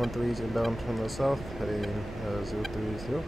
One three is inbound from the south, heading uh, zero three zero.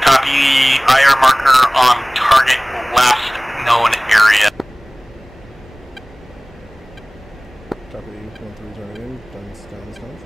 Copy IR marker on target last known area. Copy one three joining in, guns down south.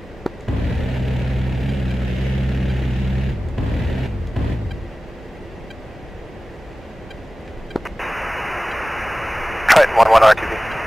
Titan 1-1 RTB.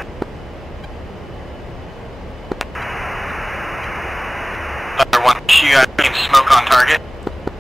One, got any smoke on target.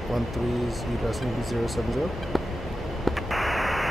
One three is egressing zero seven zero.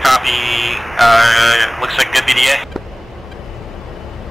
Copy, uh, looks like good BDA.